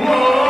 more.